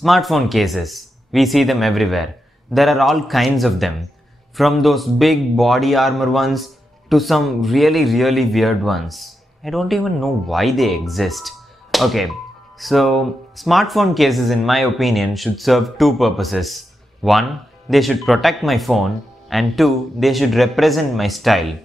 Smartphone cases. We see them everywhere. There are all kinds of them. From those big body armor ones to some really, really weird ones. I don't even know why they exist. Okay, so smartphone cases, in my opinion, should serve two purposes. One, they should protect my phone, and two, they should represent my style.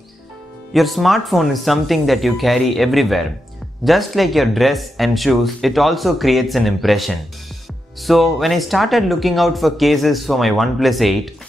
Your smartphone is something that you carry everywhere. Just like your dress and shoes, it also creates an impression. So, when I started looking out for cases for my OnePlus 8,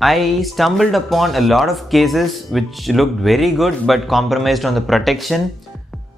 I stumbled upon a lot of cases which looked very good but compromised on the protection,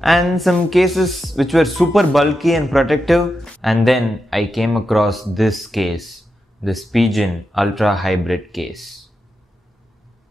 and some cases which were super bulky and protective. And then I came across this case, the Spigen Ultra Hybrid case.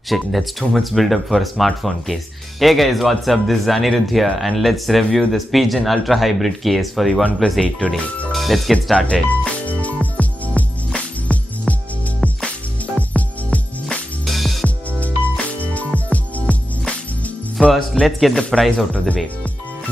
Shit, that's too much build up for a smartphone case. Hey guys, what's up? This is Anirudh here and let's review the Spigen Ultra Hybrid case for the OnePlus 8 today. Let's get started. First, let's get the price out of the way.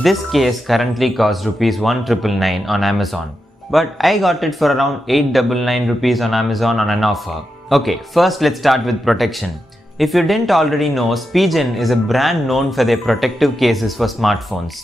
This case currently costs rupees 1999 on Amazon, but I got it for around 899 rupees on Amazon on an offer. Okay, first let's start with protection. If you didn't already know, Spigen is a brand known for their protective cases for smartphones.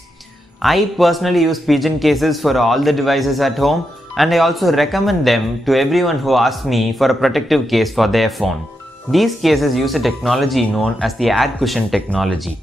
I personally use Spigen cases for all the devices at home and I also recommend them to everyone who asks me for a protective case for their phone. These cases use a technology known as the air cushion technology.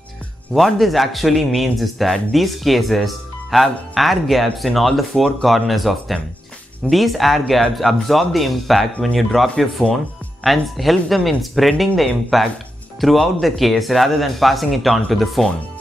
What this actually means is that these cases have air gaps in all the four corners of them. These air gaps absorb the impact when you drop your phone and help them in spreading the impact throughout the case rather than passing it on to the phone.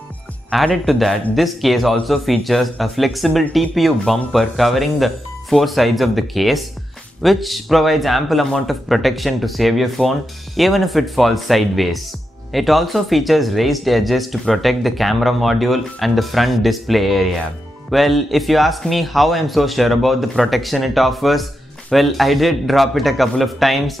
Added to that, this case also features a flexible TPU bumper covering the four sides of the case, which provides ample amount of protection to save your phone even if it falls sideways. It also features raised edges to protect the camera module and the front display area. Well, if you ask me how I am so sure about the protection it offers, well, I did drop it a couple of times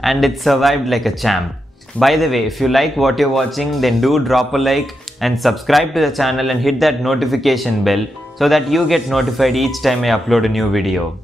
and it survived like a champ. By the way, if you like what you're watching, then do drop a like and subscribe to the channel and hit that notification bell so that you get notified each time I upload a new video.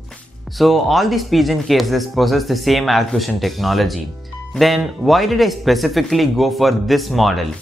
So all these Spigen cases possess the same air cushion technology. Then why did I specifically go for this model?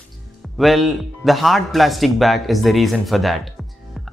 Well, the hard plastic back is the reason for that.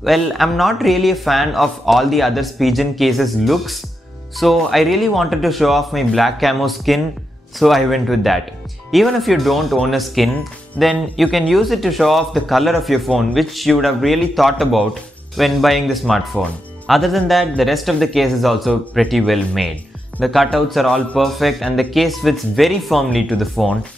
Well, I'm not really a fan of all the other Spigen cases looks, so I really wanted to show off my black camo skin, so I went with that. Even if you don't own a skin, then you can use it to show off the color of your phone which you would have really thought about when buying the smartphone. Other than that, the rest of the case is also pretty well made. The cutouts are all perfect and the case fits very firmly to the phone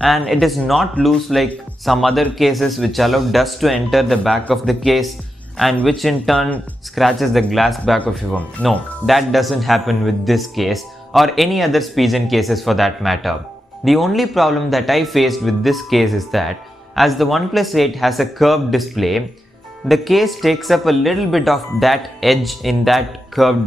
and it is not loose like some other cases which allow dust to enter the back of the case and which in turn scratches the glass back of your phone. No, that doesn't happen with this case or any other Spigen cases for that matter. The only problem that I faced with this case is that as the OnePlus 8 has a curved display, the case takes up a little bit of that edge in that curved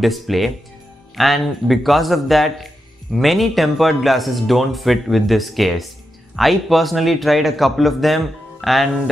display and because of that many tempered glasses don't fit with this case. I personally tried a couple of them and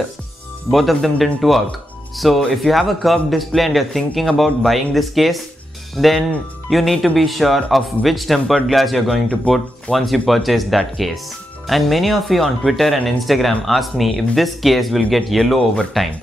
both of them didn't work. So if you have a curved display and you're thinking about buying this case, then you need to be sure of which tempered glass you're going to put once you purchase that case. And many of you on Twitter and Instagram asked me if this case will get yellow over time.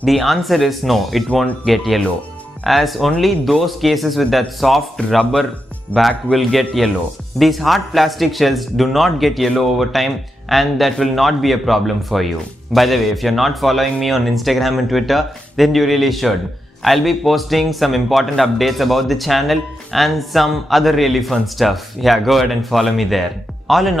The answer is no, it won't get yellow as only those cases with that soft rubber back will get yellow. These hard plastic shells do not get yellow over time and that will not be a problem for you. By the way, if you're not following me on Instagram and Twitter, then you really should. I'll be posting some important updates about the channel and some other really fun stuff. Yeah, go ahead and follow me there. All in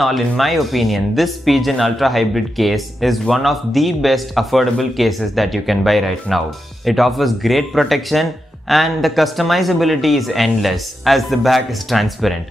all, in my opinion, this Spigen Ultra Hybrid case is one of the best affordable cases that you can buy right now. It offers great protection and the customizability is endless as the back is transparent.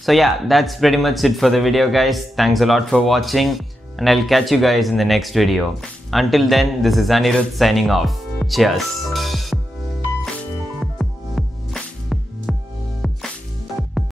So yeah, that's pretty much it for the video guys. Thanks a lot for watching and I'll catch you guys in the next video. Until then, this is Anirudh signing off. Cheers.